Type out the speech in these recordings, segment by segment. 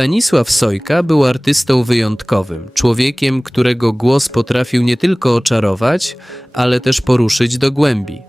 Stanisław Sojka był artystą wyjątkowym, człowiekiem, którego głos potrafił nie tylko oczarować, ale też poruszyć do głębi.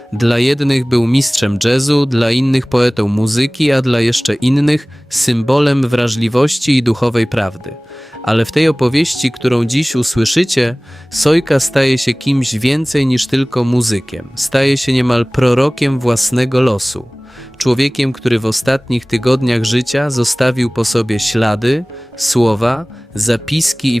Dla jednych był mistrzem jazzu, dla innych poetą muzyki, a dla jeszcze innych symbolem wrażliwości i duchowej prawdy. Ale w tej opowieści, którą dziś usłyszycie, Sojka staje się kimś więcej niż tylko muzykiem. Staje się niemal prorokiem własnego losu. Człowiekiem, który w ostatnich tygodniach życia zostawił po sobie ślady, słowa, zapiski i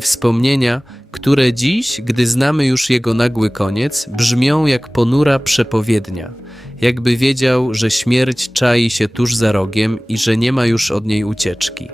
wspomnienia, które dziś, gdy znamy już jego nagły koniec, brzmią jak ponura przepowiednia. Jakby wiedział, że śmierć czai się tuż za rogiem i że nie ma już od niej ucieczki.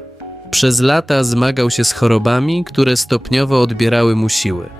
Przez lata zmagał się z chorobami, które stopniowo odbierały mu siły.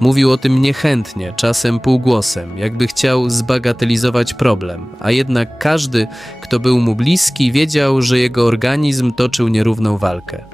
Mówił o tym niechętnie, czasem półgłosem, jakby chciał zbagatelizować problem, a jednak każdy, kto był mu bliski, wiedział, że jego organizm toczył nierówną walkę.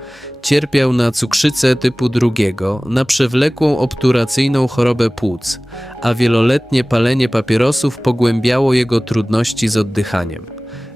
Cierpiał na cukrzycę typu drugiego, na przewlekłą obturacyjną chorobę płuc, a wieloletnie palenie papierosów pogłębiało jego trudności z oddychaniem.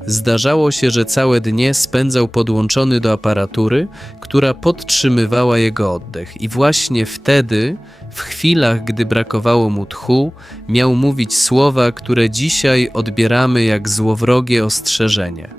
Zdarzało się, że całe dnie spędzał podłączony do aparatury, która podtrzymywała jego oddech, i właśnie wtedy, w chwilach, gdy brakowało mu tchu, miał mówić słowa, które dzisiaj odbieramy jak złowrogie ostrzeżenie.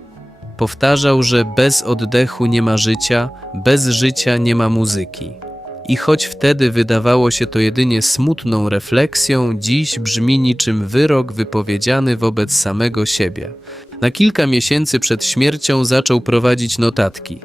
Powtarzał, że bez oddechu nie ma życia, bez życia nie ma muzyki. I choć wtedy wydawało się to jedynie smutną refleksją, dziś brzmi niczym wyrok wypowiedziany wobec samego siebie. Na kilka miesięcy przed śmiercią zaczął prowadzić notatki.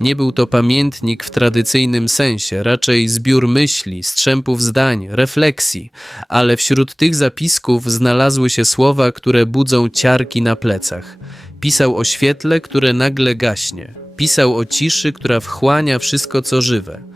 Nie był to pamiętnik w tradycyjnym sensie, raczej zbiór myśli, strzępów zdań, refleksji, ale wśród tych zapisków znalazły się słowa, które budzą ciarki na plecach. Pisał o świetle, które nagle gaśnie. Pisał o ciszy, która wchłania wszystko, co żywe.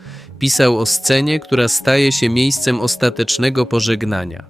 Pisał o scenie, która staje się miejscem ostatecznego pożegnania.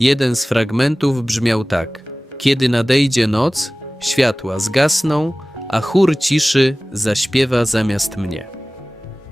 Jeden z fragmentów brzmiał tak: Kiedy nadejdzie noc, światła zgasną, a chór ciszy zaśpiewa zamiast mnie.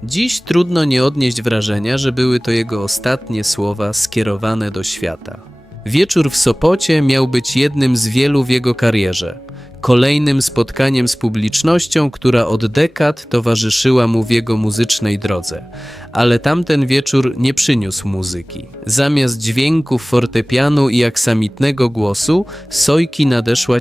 Dziś trudno nie odnieść wrażenia, że były to jego ostatnie słowa skierowane do świata. Wieczór w Sopocie miał być jednym z wielu w jego karierze kolejnym spotkaniem z publicznością, która od dekad towarzyszyła mu w jego muzycznej drodze. Ale tamten wieczór nie przyniósł muzyki. Zamiast dźwięków fortepianu i aksamitnego głosu, sojki nadeszła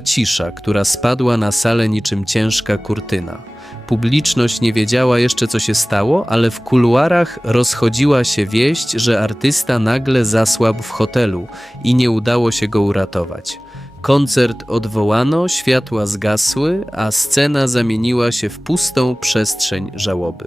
cisza, która spadła na salę niczym ciężka kurtyna. Publiczność nie wiedziała jeszcze, co się stało, ale w kuluarach rozchodziła się wieść, że artysta nagle zasłabł w hotelu i nie udało się go uratować. Koncert odwołano, światła zgasły, a scena zamieniła się w pustą przestrzeń żałoby.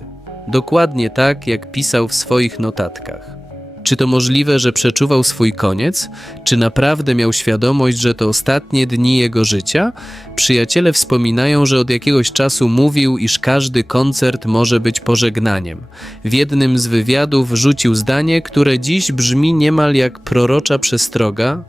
Dokładnie tak, jak pisał w swoich notatkach. Czy to możliwe, że przeczuwał swój koniec? Czy naprawdę miał świadomość, że to ostatnie dni jego życia? Przyjaciele wspominają, że od jakiegoś czasu mówił, iż każdy koncert może być pożegnaniem. W jednym z wywiadów rzucił zdanie, które dziś brzmi niemal jak prorocza przestroga,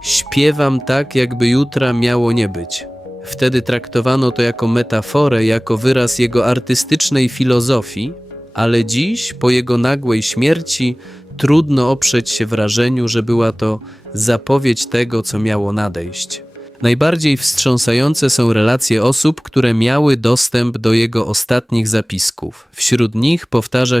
Śpiewam tak, jakby jutra miało nie być. Wtedy traktowano to jako metaforę, jako wyraz jego artystycznej filozofii, ale dziś, po jego nagłej śmierci, trudno oprzeć się wrażeniu, że była to zapowiedź tego, co miało nadejść. Najbardziej wstrząsające są relacje osób, które miały dostęp do jego ostatnich zapisków. Wśród nich powtarza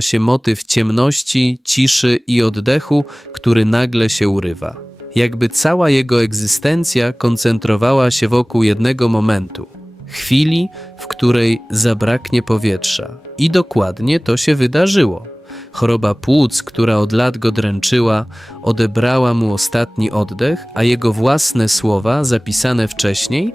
się motyw ciemności, ciszy i oddechu, który nagle się urywa jakby cała jego egzystencja koncentrowała się wokół jednego momentu chwili, w której zabraknie powietrza. I dokładnie to się wydarzyło. Choroba płuc, która od lat go dręczyła, odebrała mu ostatni oddech, a jego własne słowa, zapisane wcześniej,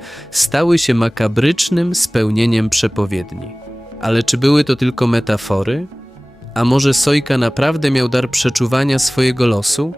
stały się makabrycznym spełnieniem przepowiedni. Ale czy były to tylko metafory? A może Sojka naprawdę miał dar przeczuwania swojego losu?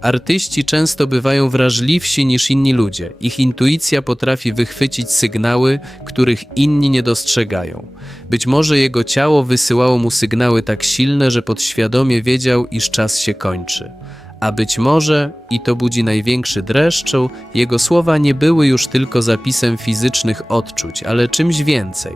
Artyści często bywają wrażliwsi niż inni ludzie. Ich intuicja potrafi wychwycić sygnały, których inni nie dostrzegają. Być może jego ciało wysyłało mu sygnały tak silne, że podświadomie wiedział, iż czas się kończy. A być może, i to budzi największy dreszczu, jego słowa nie były już tylko zapisem fizycznych odczuć, ale czymś więcej.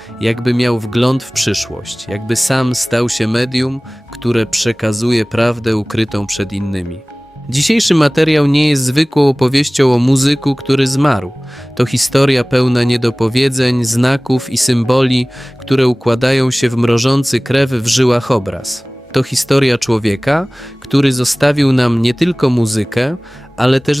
Jakby miał wgląd w przyszłość, jakby sam stał się medium, które przekazuje prawdę ukrytą przed innymi. Dzisiejszy materiał nie jest zwykłą opowieścią o muzyku, który zmarł. To historia pełna niedopowiedzeń, znaków i symboli, które układają się w mrożący krew w żyłach obraz. To historia człowieka, który zostawił nam nie tylko muzykę, ale też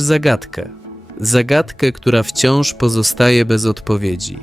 zagadkę. Zagadkę, która wciąż pozostaje bez odpowiedzi.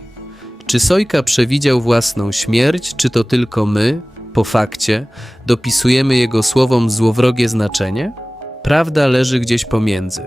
Czy Sojka przewidział własną śmierć, czy to tylko my, po fakcie, dopisujemy jego słowom złowrogie znaczenie? Prawda leży gdzieś pomiędzy.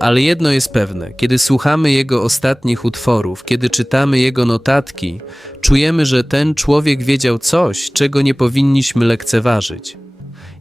Ale jedno jest pewne: kiedy słuchamy jego ostatnich utworów, kiedy czytamy jego notatki, czujemy, że ten człowiek wiedział coś, czego nie powinniśmy lekceważyć.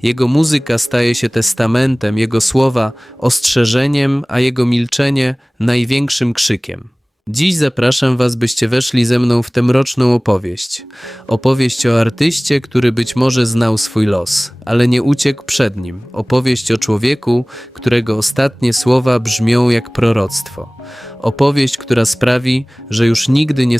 Jego muzyka staje się testamentem, jego słowa ostrzeżeniem, a jego milczenie największym krzykiem. Dziś zapraszam Was, byście weszli ze mną w tę mroczną opowieść. Opowieść o artyście, który być może znał swój los, ale nie uciekł przed nim. Opowieść o człowieku, którego ostatnie słowa brzmią jak proroctwo. Opowieść, która sprawi, że już nigdy nie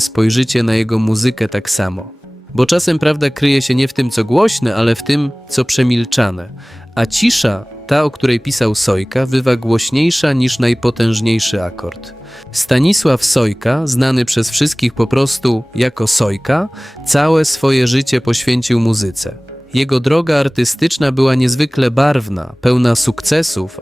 spojrzycie na jego muzykę tak samo. Bo czasem prawda kryje się nie w tym, co głośne, ale w tym, co przemilczane. A cisza, ta, o której pisał Sojka, bywa głośniejsza niż najpotężniejszy akord. Stanisław Sojka, znany przez wszystkich po prostu jako Sojka, całe swoje życie poświęcił muzyce. Jego droga artystyczna była niezwykle barwna, pełna sukcesów,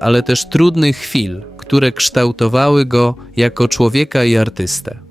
ale też trudnych chwil, które kształtowały go jako człowieka i artystę.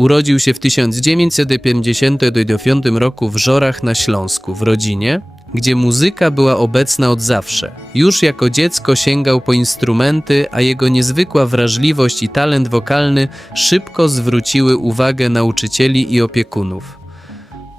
Urodził się w 1959 roku w Żorach na Śląsku, w rodzinie, gdzie muzyka była obecna od zawsze. Już jako dziecko sięgał po instrumenty, a jego niezwykła wrażliwość i talent wokalny szybko zwróciły uwagę nauczycieli i opiekunów.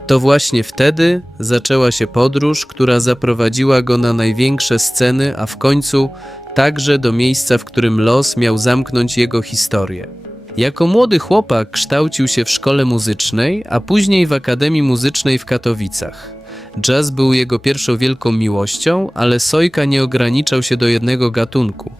To właśnie wtedy zaczęła się podróż, która zaprowadziła go na największe sceny, a w końcu także do miejsca, w którym los miał zamknąć jego historię. Jako młody chłopak kształcił się w szkole muzycznej, a później w Akademii Muzycznej w Katowicach. Jazz był jego pierwszą wielką miłością, ale Sojka nie ograniczał się do jednego gatunku.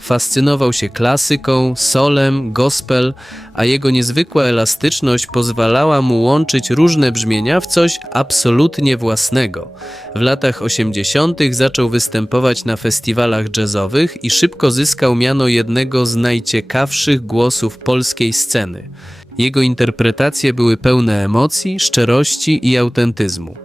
Fascynował się klasyką, solem, gospel, a jego niezwykła elastyczność pozwalała mu łączyć różne brzmienia w coś absolutnie własnego. W latach 80. zaczął występować na festiwalach jazzowych i szybko zyskał miano jednego z najciekawszych głosów polskiej sceny. Jego interpretacje były pełne emocji, szczerości i autentyzmu.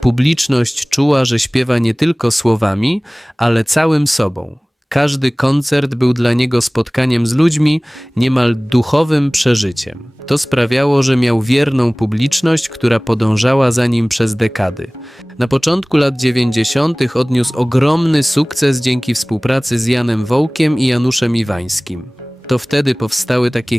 Publiczność czuła, że śpiewa nie tylko słowami, ale całym sobą. Każdy koncert był dla niego spotkaniem z ludźmi, niemal duchowym przeżyciem. To sprawiało, że miał wierną publiczność, która podążała za nim przez dekady. Na początku lat 90. odniósł ogromny sukces dzięki współpracy z Janem Wołkiem i Januszem Iwańskim. To wtedy powstały takie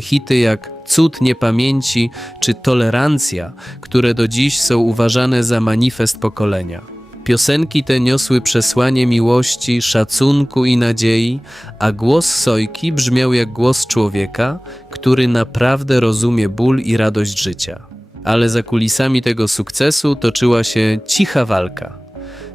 hity jak Cud Niepamięci czy Tolerancja, które do dziś są uważane za manifest pokolenia. Piosenki te niosły przesłanie miłości, szacunku i nadziei, a głos Sojki brzmiał jak głos człowieka, który naprawdę rozumie ból i radość życia. Ale za kulisami tego sukcesu toczyła się cicha walka.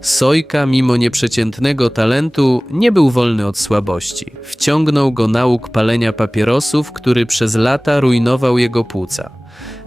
Sojka, mimo nieprzeciętnego talentu, nie był wolny od słabości. Wciągnął go nauk palenia papierosów, który przez lata rujnował jego płuca.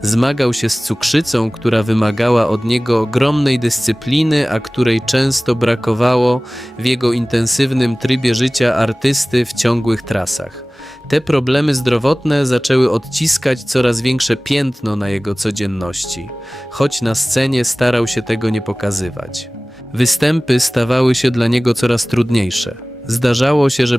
Zmagał się z cukrzycą, która wymagała od niego ogromnej dyscypliny, a której często brakowało w jego intensywnym trybie życia artysty w ciągłych trasach. Te problemy zdrowotne zaczęły odciskać coraz większe piętno na jego codzienności, choć na scenie starał się tego nie pokazywać. Występy stawały się dla niego coraz trudniejsze. Zdarzało się, że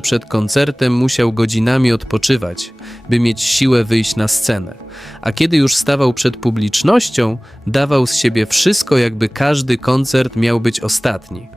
przed koncertem musiał godzinami odpoczywać, by mieć siłę wyjść na scenę. A kiedy już stawał przed publicznością, dawał z siebie wszystko, jakby każdy koncert miał być ostatni.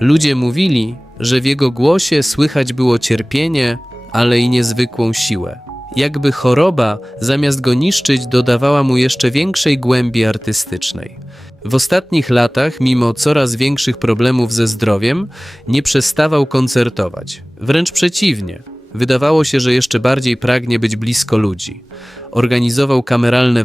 Ludzie mówili, że w jego głosie słychać było cierpienie, ale i niezwykłą siłę. Jakby choroba, zamiast go niszczyć, dodawała mu jeszcze większej głębi artystycznej. W ostatnich latach, mimo coraz większych problemów ze zdrowiem, nie przestawał koncertować. Wręcz przeciwnie. Wydawało się, że jeszcze bardziej pragnie być blisko ludzi. Organizował kameralne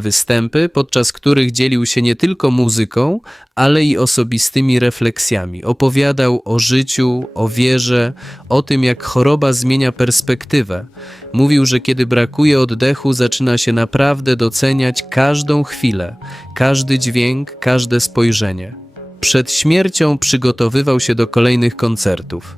występy, podczas których dzielił się nie tylko muzyką, ale i osobistymi refleksjami. Opowiadał o życiu, o wierze, o tym, jak choroba zmienia perspektywę. Mówił, że kiedy brakuje oddechu, zaczyna się naprawdę doceniać każdą chwilę, każdy dźwięk, każde spojrzenie. Przed śmiercią przygotowywał się do kolejnych koncertów.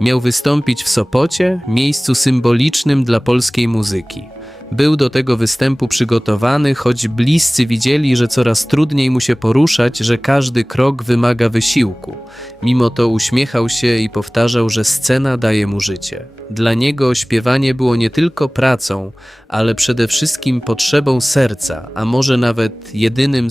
Miał wystąpić w Sopocie, miejscu symbolicznym dla polskiej muzyki. Był do tego występu przygotowany, choć bliscy widzieli, że coraz trudniej mu się poruszać, że każdy krok wymaga wysiłku. Mimo to uśmiechał się i powtarzał, że scena daje mu życie. Dla niego śpiewanie było nie tylko pracą, ale przede wszystkim potrzebą serca, a może nawet jedynym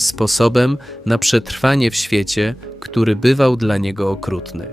sposobem na przetrwanie w świecie, który bywał dla niego okrutny.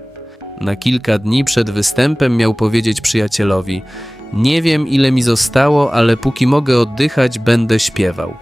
Na kilka dni przed występem miał powiedzieć przyjacielowi: Nie wiem, ile mi zostało, ale póki mogę oddychać, będę śpiewał.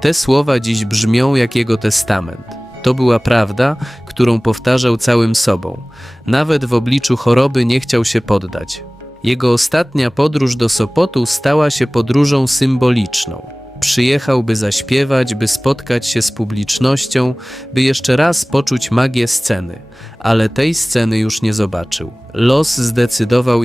Te słowa dziś brzmią jak jego testament. To była prawda, którą powtarzał całym sobą. Nawet w obliczu choroby nie chciał się poddać. Jego ostatnia podróż do Sopotu stała się podróżą symboliczną. Przyjechał, by zaśpiewać, by spotkać się z publicznością, by jeszcze raz poczuć magię sceny, ale tej sceny już nie zobaczył. Los zdecydował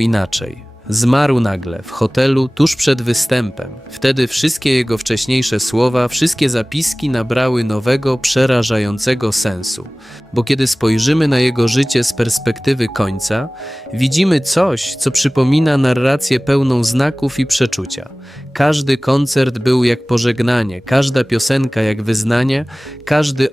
inaczej. Zmarł nagle w hotelu tuż przed występem. Wtedy wszystkie jego wcześniejsze słowa, wszystkie zapiski nabrały nowego, przerażającego sensu. Bo kiedy spojrzymy na jego życie z perspektywy końca, widzimy coś, co przypomina narrację pełną znaków i przeczucia. Każdy koncert był jak pożegnanie, każda piosenka jak wyznanie, każdy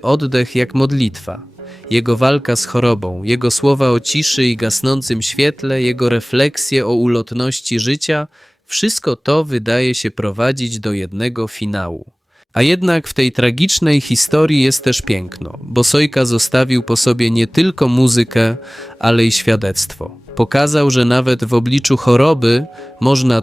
oddech jak modlitwa. Jego walka z chorobą, jego słowa o ciszy i gasnącym świetle, jego refleksje o ulotności życia wszystko to wydaje się prowadzić do jednego finału. A jednak w tej tragicznej historii jest też piękno, bo Sojka zostawił po sobie nie tylko muzykę, ale i świadectwo. Pokazał, że nawet w obliczu choroby można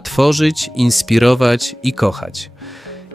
tworzyć, inspirować i kochać.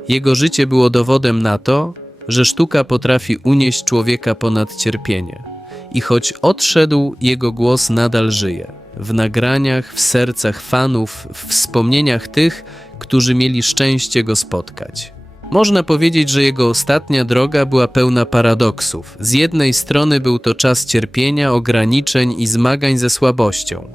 Jego życie było dowodem na to, że sztuka potrafi unieść człowieka ponad cierpienie. I choć odszedł, jego głos nadal żyje. W nagraniach, w sercach fanów, w wspomnieniach tych, którzy mieli szczęście go spotkać. Można powiedzieć, że jego ostatnia droga była pełna paradoksów. Z jednej strony był to czas cierpienia, ograniczeń i zmagań ze słabością,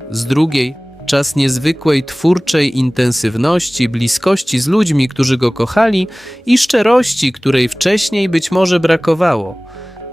z drugiej czas niezwykłej twórczej intensywności, bliskości z ludźmi, którzy go kochali i szczerości, której wcześniej być może brakowało.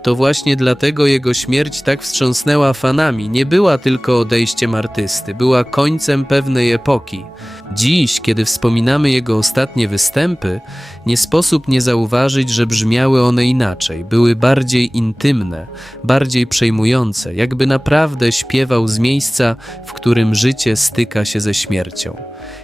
To właśnie dlatego jego śmierć tak wstrząsnęła fanami. Nie była tylko odejściem artysty, była końcem pewnej epoki. Dziś, kiedy wspominamy jego ostatnie występy, nie sposób nie zauważyć, że brzmiały one inaczej, były bardziej intymne, bardziej przejmujące, jakby naprawdę śpiewał z miejsca, w którym życie styka się ze śmiercią.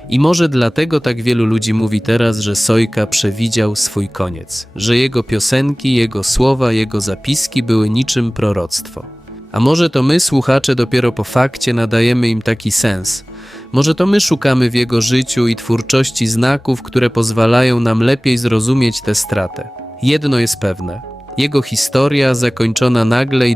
I może dlatego tak wielu ludzi mówi teraz, że Sojka przewidział swój koniec, że jego piosenki, jego słowa, jego zapiski były niczym proroctwo. A może to my, słuchacze, dopiero po fakcie nadajemy im taki sens. Może to my szukamy w jego życiu i twórczości znaków, które pozwalają nam lepiej zrozumieć tę stratę. Jedno jest pewne. Jego historia, zakończona nagle i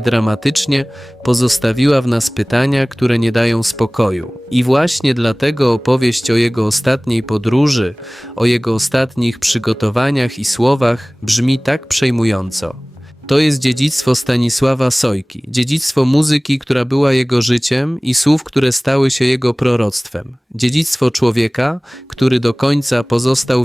dramatycznie, pozostawiła w nas pytania, które nie dają spokoju. I właśnie dlatego opowieść o jego ostatniej podróży, o jego ostatnich przygotowaniach i słowach brzmi tak przejmująco. To jest dziedzictwo Stanisława Sojki, dziedzictwo muzyki, która była jego życiem i słów, które stały się jego proroctwem. Dziedzictwo człowieka, który do końca pozostał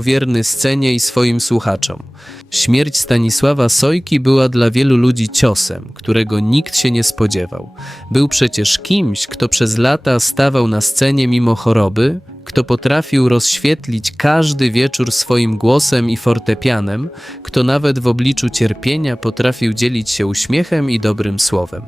wierny scenie i swoim słuchaczom. Śmierć Stanisława Sojki była dla wielu ludzi ciosem, którego nikt się nie spodziewał. Był przecież kimś, kto przez lata stawał na scenie mimo choroby, kto potrafił rozświetlić każdy wieczór swoim głosem i fortepianem, kto nawet w obliczu cierpienia potrafił dzielić się uśmiechem i dobrym słowem.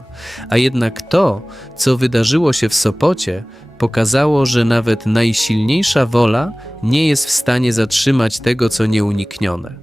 A jednak to, co wydarzyło się w Sopocie, pokazało, że nawet najsilniejsza wola nie jest w stanie zatrzymać tego, co nieuniknione.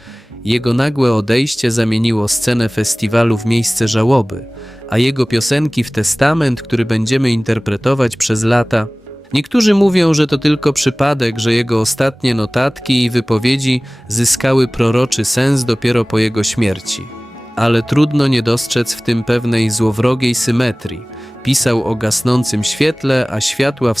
Jego nagłe odejście zamieniło scenę festiwalu w miejsce żałoby, a jego piosenki w testament, który będziemy interpretować przez lata, Niektórzy mówią, że to tylko przypadek, że jego ostatnie notatki i wypowiedzi zyskały proroczy sens dopiero po jego śmierci. Ale trudno nie dostrzec w tym pewnej złowrogiej symetrii. Pisał o gasnącym świetle, a światła w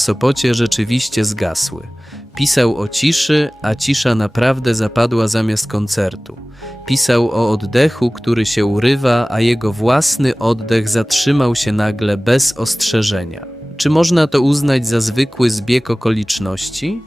Sopocie rzeczywiście zgasły. Pisał o ciszy, a cisza naprawdę zapadła zamiast koncertu. Pisał o oddechu, który się urywa, a jego własny oddech zatrzymał się nagle bez ostrzeżenia. Czy można to uznać za zwykły zbieg okoliczności?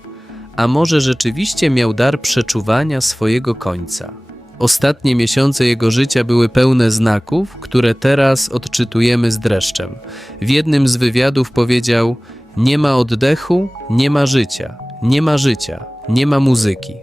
A może rzeczywiście miał dar przeczuwania swojego końca? Ostatnie miesiące jego życia były pełne znaków, które teraz odczytujemy z dreszczem. W jednym z wywiadów powiedział: Nie ma oddechu, nie ma życia, nie ma życia, nie ma muzyki.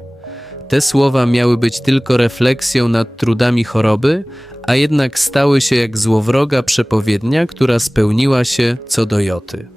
Te słowa miały być tylko refleksją nad trudami choroby, a jednak stały się jak złowroga przepowiednia, która spełniła się co do joty.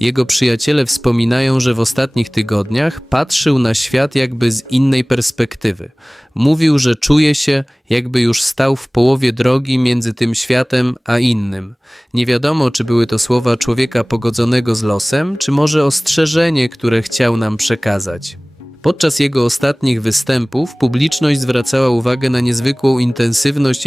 Jego przyjaciele wspominają, że w ostatnich tygodniach patrzył na świat jakby z innej perspektywy. Mówił, że czuje się, jakby już stał w połowie drogi między tym światem a innym. Nie wiadomo, czy były to słowa człowieka pogodzonego z losem, czy może ostrzeżenie, które chciał nam przekazać. Podczas jego ostatnich występów publiczność zwracała uwagę na niezwykłą intensywność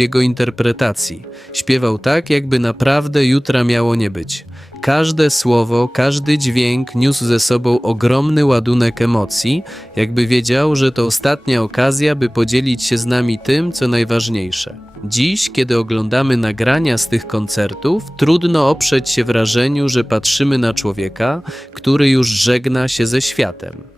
jego interpretacji. Śpiewał tak, jakby naprawdę jutra miało nie być. Każde słowo, każdy dźwięk niósł ze sobą ogromny ładunek emocji, jakby wiedział, że to ostatnia okazja, by podzielić się z nami tym, co najważniejsze. Dziś, kiedy oglądamy nagrania z tych koncertów, trudno oprzeć się wrażeniu, że patrzymy na człowieka, który już żegna się ze światem.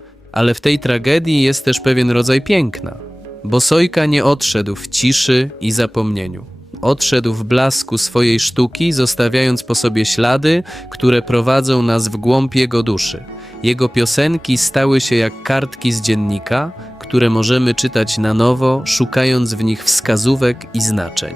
Ale w tej tragedii jest też pewien rodzaj piękna, bo Sojka nie odszedł w ciszy i zapomnieniu. Odszedł w blasku swojej sztuki, zostawiając po sobie ślady, które prowadzą nas w głąb jego duszy. Jego piosenki stały się jak kartki z dziennika, które możemy czytać na nowo, szukając w nich wskazówek i znaczeń.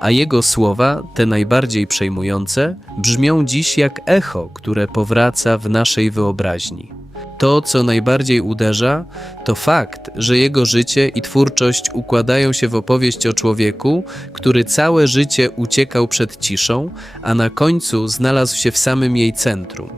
A jego słowa, te najbardziej przejmujące, brzmią dziś jak echo, które powraca w naszej wyobraźni. To, co najbardziej uderza, to fakt, że jego życie i twórczość układają się w opowieść o człowieku, który całe życie uciekał przed ciszą, a na końcu znalazł się w samym jej centrum.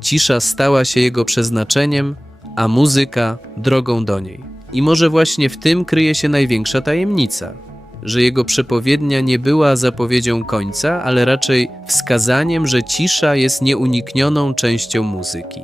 Cisza stała się jego przeznaczeniem, a muzyka drogą do niej. I może właśnie w tym kryje się największa tajemnica że jego przepowiednia nie była zapowiedzią końca, ale raczej wskazaniem, że cisza jest nieuniknioną częścią muzyki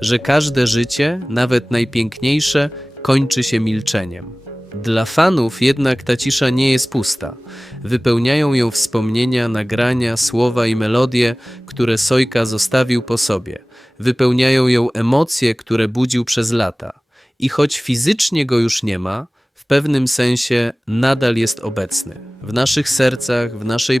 że każde życie, nawet najpiękniejsze, kończy się milczeniem. Dla fanów jednak ta cisza nie jest pusta. Wypełniają ją wspomnienia, nagrania, słowa i melodie, które Sojka zostawił po sobie. Wypełniają ją emocje, które budził przez lata. I choć fizycznie go już nie ma, w pewnym sensie nadal jest obecny. W naszych sercach, w naszej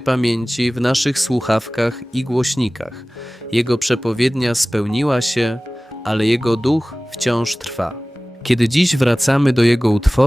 pamięci, w naszych słuchawkach i głośnikach. Jego przepowiednia spełniła się, ale jego duch wciąż trwa. Kiedy dziś wracamy do jego utworu,